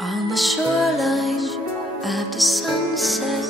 On the shoreline after sunset,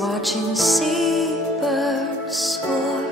watching seabirds soar.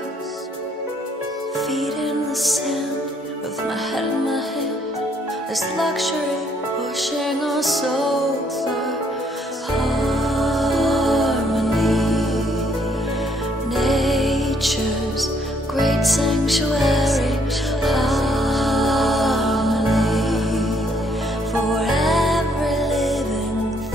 Feet in the sand with my head in my hand. This luxury pushing us over.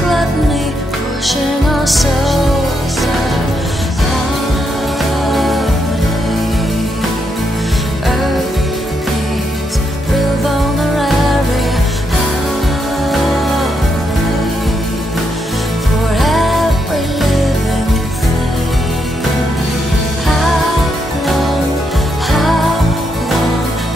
gluttony pushing ourselves. out.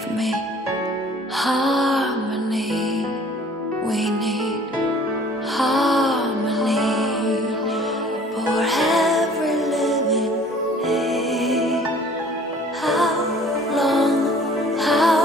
give me harmony. We need harmony for every living thing. How long, how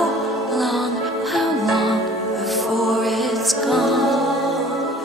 long, how long before it's gone?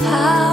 How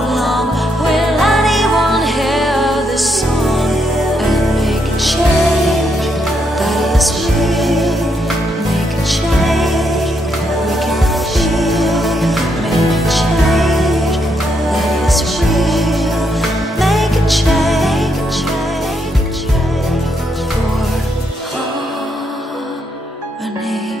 name.